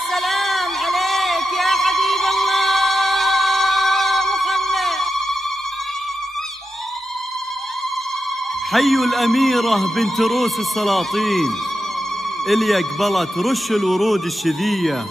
والسلام عليك يا حبيب الله محمد. الأميرة بنت روس السلاطين. اللي قبلت رش الورود الشذية.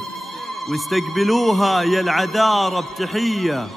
واستقبلوها يا العذارى بتحية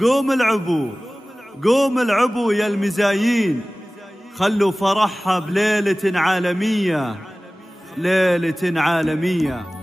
قوم العبوا قوم العبوا يا المزايين. خلوا فرحها بليلة عالمية. ليلة عالمية.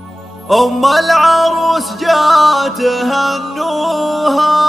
أم العروس جات هنوها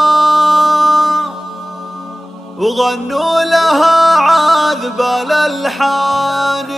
وغنوا لها عذب الألحان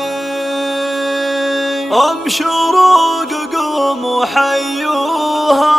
أم شروق قوموا حيوها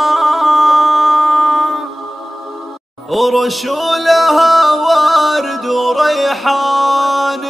ورشوا لها ورد وريحان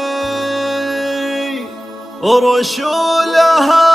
ورشوا لها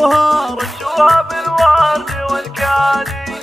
جازفوها رشوها بالورد والكاني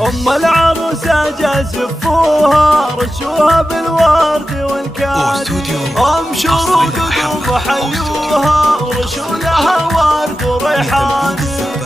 أم العروسة جازفوها رشوها بالورد والكاني أم شروق قوم حيوها. ورشوا لها ورد وريحان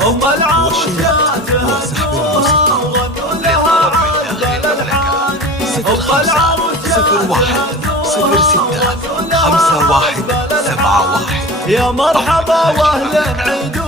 أم العروسة جازفوها وغنوا لها عذب الألحان أم العروسة صفر واحد. صفر ستة خمسة واحد سبعة واحد. يا مرحبا واهلا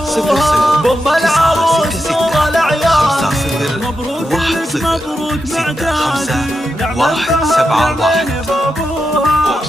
صفر بام العروس نور الاعيان خمسة صفر مبروك واحد لك صفر مبروك ستة معدادي خمسة نعم واحد سبعة نعم واحد.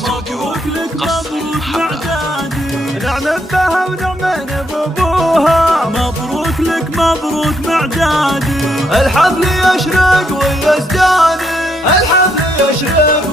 مبروك لك مبروك محمد معدادي نعم بها ونعم بابوها مبروك لك مبروك معدادي الحفل يشرق ويزداني. الحفل يشرق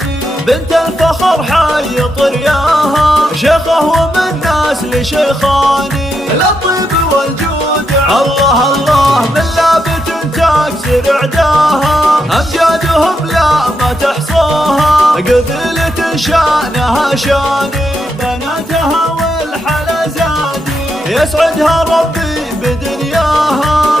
بنت الفخر حي طرياها شيخه ومن ناس لشيخاني. الطيب والجود الله الله من لابت تكسر عداها. أمجادهم لا ما تحصاها قبيلة شانها شاني. بناتها والحلا زادي يسعدها ربي بدنياها.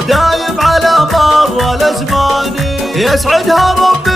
دايم على مر الازمان يسعدها ربي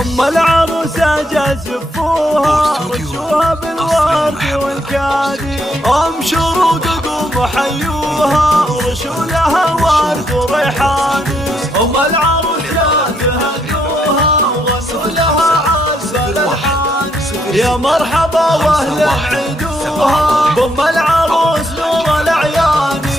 أم العروسة جازفوها رشوها بالورد والكادي. أم شروق قوم حيوها ورشوا لها ورد وريحاني. أم العروسة تهنوها وغنوا لها عز الألحان يا مرحبا واهلا عيدوها بام العروس نور الاعياني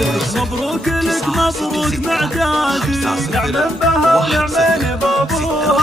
مبروك لك مبروك معدادي نعم بها واحد مبروك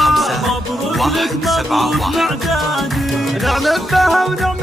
مبروك. معدادي نعم بها ونعم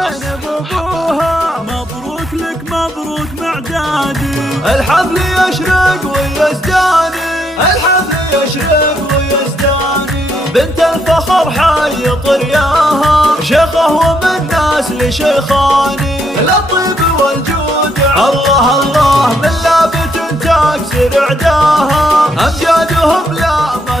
بابوها مبروك لك مبروك معدادي الحفل يشرق ويزداني الحفل يشرق ويزداني بنت الفخر حي طرياها شيخه ومن ناس لشيخاني الطيب والجود الله الله من لابت تكسر عداها امجادهم لا ما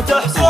تحصاها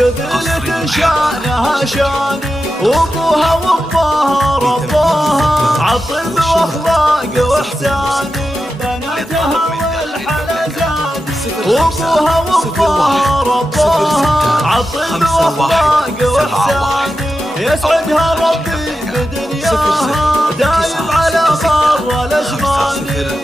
قبيلة شانها شاني وابوها وامها رباها. عطل واخلاق واحساني بناتها والحلا زادي وابوها وامها رباها. عطل واخلاق واحساني. يسعدها ربي بدنياها. دايم على مر الأزمان.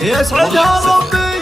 يسعدها ربي